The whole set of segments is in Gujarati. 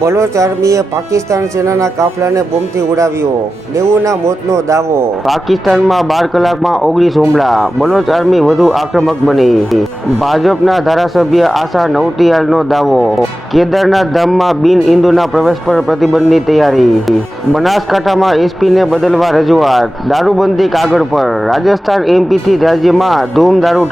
બલોચ આર્મીએ પાકિસ્તાન સેનાના કાફલાને બોમ્બથી ઉડાવ્યો, નેવુંના મોતનો દાવો. પાકિસ્તાનમાં બાર કલાકમાં ઓગણીસ હુમલા, બલોચ આર્મી વધુ આક્રમક બની. ભાજપના ધારાસભ્ય આશા નવટિયાલનો દાવો, કેદારનાથ ધામમાં બિન હિન્દુના પ્રવેશ પર પ્રતિબંધની તૈયારી. બનાસકાંઠામાં એસપીને બદલવા રજૂઆત, દારૂબંધી કાગળ પર, રાજસ્થાન એમપીથી રાજ્યમાં ધૂમ દારૂ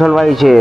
ઠલવાઈ છે.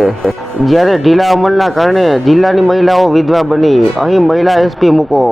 જ્યારે ઢીલા અમલના કારણે જિલ્લાની મહિલાઓ વિધવા બની, અહીં મહિલા એસપી મૂકો.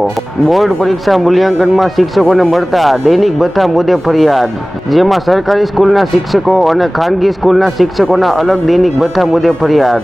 બોર્ડ પરીક્ષા મૂલ્યાંકનમાં શિક્ષકોને મળતા દૈનિક ભથ્થા મુદ્દે ફરિયાદ, જેમાં સરકારી સ્કૂલના શિક્ષકો અને ખાનગી સ્કૂલના શિક્ષકોના અલગ દૈનિક ભથ્થા મુદ્દે ફરિયાદ.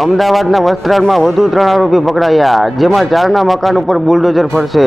અમદાવાદના વસ્ત્રાલમાં વધુ ત્રણ આરોપી પકડાયા, જેમાં ચારના મકાન ઉપર બુલડોઝર ફરશે.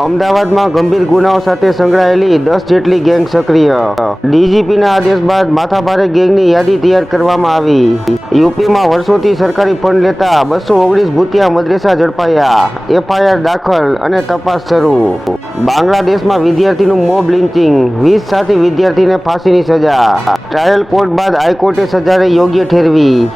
અમદાવાદમાં ગંભીર ગુનાઓ સાથે સંકળાયેલી દસ જેટલી ગેંગ સક્રિય. ડીજીપીના આદેશ બાદ માથાભારે ગેંગની યાદી તૈયાર કરવામાં આવી. યુપીમાં વર્ષોથી સરકારી ફંડ લેતા બસો ઓગણીસ ભૂતિયા મદ્રેસા ઝડપાયા. એફઆઈઆર દાખલ અને તપાસ શરૂ. બાંગ્લાદેશમાં વિદ્યાર્થીનું મોબ લિન્ચિંગ વીસ સાથી વિદ્યાર્થીને ફાંસીની સજા. ટ્રાયલ કોર્ટ બાદ હાઈકોર્ટે સજાને યોગ્ય ઠેરવી.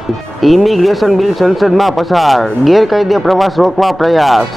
ઇમિગ્રેશન બિલ સંસદમાં પસાર. ગેરકાયદે પ્રવાસ રોકવા પ્રયાસ.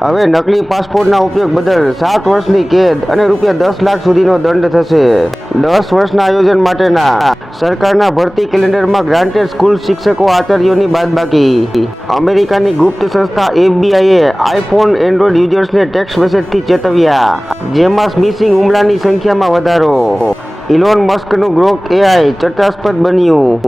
હવે નકલી પાસપોર્ટના ઉપયોગ બદલ સાત વર્ષની કેદ અને રૂપિયા દસ લાખ સુધીનો દંડ થશે. દસ વર્ષના આયોજન માટેના. સરકારના ભરતી કેલેન્ડરમાં ગ્રાન્ટેડ સ્કૂલ શિક્ષકો આચાર્યોની બાદબાકી. અમેરિકાની ગુપ્ત સંસ્થા એફબીઆઈએ આઈફોન એન્ડ્રોઈડ યુઝર્સને ટેક્સ્ટ મેસેજથી ચેતવ્યા. જેમાં સ્મિસિંગ હુમલાની સંખ્યામાં વધારો. ઇલોન મસ્કનું ગ્રોક એઆઈ ચર્ચાસ્પદ બન્યું.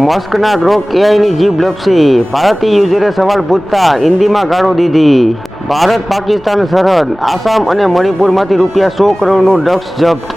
મસ્કના ગ્રોક એઆઈની જીભ લપસી. ભારતીય યુઝરે સવાલ પૂછતા હિન્દીમાં ગાળો દીધી. ભારત પાકિસ્તાન સરહદ, આસામ અને મણિપુરમાંથી રૂપિયા સો કરોડનું ડ્રગ્સ જપ્ત,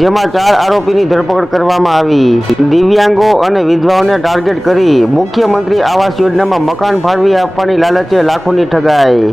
જેમાં ચાર આરોપીની ધરપકડ કરવામાં આવી. દિવ્યાંગો અને વિધવાઓને ટાર્ગેટ કરી મુખ્યમંત્રી આવાસ યોજનામાં મકાન ફાળવી આપવાની લાલચે લાખોની ઠગાઈ.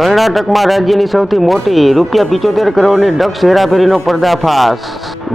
કર્ણાટકમાં રાજ્યની સૌથી મોટી રૂપિયા પિચોતેર કરોડની ડ્રગ્સ હેરાફેરીનો પર્દાફાશ,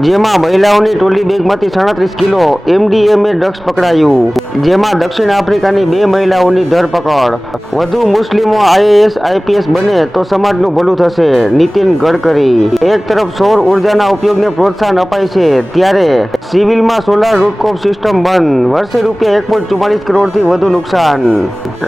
જેમાં મહિલાઓની ટોલી બેગમાંથી સાડત્રીસ કિલો એમડીએમએ ડ્રગ્સ પકડાયું, જેમાં દક્ષિણ આફ્રિકાની બે મહિલાઓની ધરપકડ. વધુ મુસ્લિમો આઈએએસ, આઈપીએસ બને તો સમાજનું ભલું થશે, નીતિન ગડકરી. એક તરફ સૌર ઉર્જાના ઉપયોગને પ્રોત્સાહન અપાય છે, ત્યારે સિવિલમાં સોલાર રૂટકોપ સિસ્ટમ બંધ, વર્ષે રૂપિયા એક પોઈન્ટ ચુમ્માલીસ કરોડથી વધુ નુકસાન.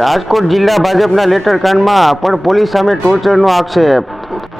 રાજકોટ જિલ્લા ભાજપના લેટર કાંડમાં પણ પોલીસ સામે ટોર્ચરનો આક્ષેપ.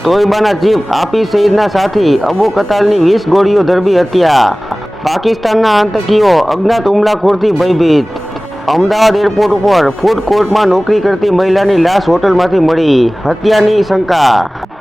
તોયબાના ચીફ આપી સઈદના સાથી અબુ કતાલની વીસ ગોળીઓ ધરબી હત્યા. પાકિસ્તાનના આતંકીઓ અજ્ઞાત હુમલાખોરથી ભયભીત. અમદાવાદ એરપોર્ટ ઉપર ફૂડ કોર્ટમાં નોકરી કરતી મહિલાની લાશ હોટલમાંથી મળી. હત્યાની શંકા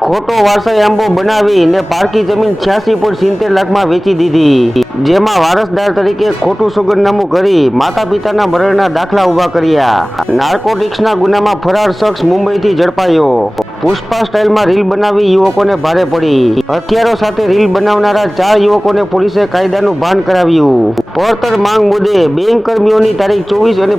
ખોટો વારસાઈ આંબો બનાવી ને પારકી જમીન છ્યાસી પોઈન્ટ સિત્તેર લાખમાં વેચી દીધી. જેમાં વારસદાર તરીકે ખોટું સોગંદનામું કરી માતા પિતાના મરણના દાખલા ઊભા કર્યા. નાર્કોટિક્સના ગુનામાં ફરાર શખ્સ મુંબઈથી ઝડપાયો. પુષ્પા સ્ટાઇલમાં રીલ બનાવી યુવકોને ભારે પડી. હથિયારો સાથે રીલ બનાવનારા ચાર યુવકોને પોલીસે કાયદાનું ભાન કરાવ્યું. પડતર માંગ મુદ્દે બેંક કર્મીઓની તારીખ ચોવીસ અને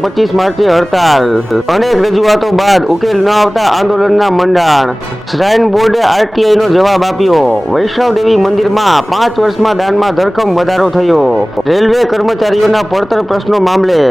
પચીસ માર્ચે હડતાલ. અનેક રજૂઆતો બાદ ઉકેલ ન આવતા આંદોલનના મંડાણ. શ્રાઇન બોર્ડે આરટીઆઈ નો જવાબ આપ્યો. વૈષ્ણવ દેવી મંદિરમાં પાંચ વર્ષમાં દાનમાં ધરખમ વધારો થયો. રેલવે કર્મચારીઓના પડતર પ્રશ્નો મામલે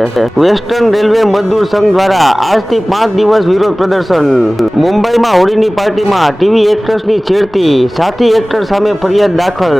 વેસ્ટર્ન રેલવે મજદૂર સંઘ દ્વારા આજથી પાંચ દિવસ વિરોધ પ્રદર્શન. મુંબઈમાં હોળીની પાર્ટીમાં ટીવી એક્ટ્રેસની છેડતી સાથી એક્ટર સામે ફરિયાદ દાખલ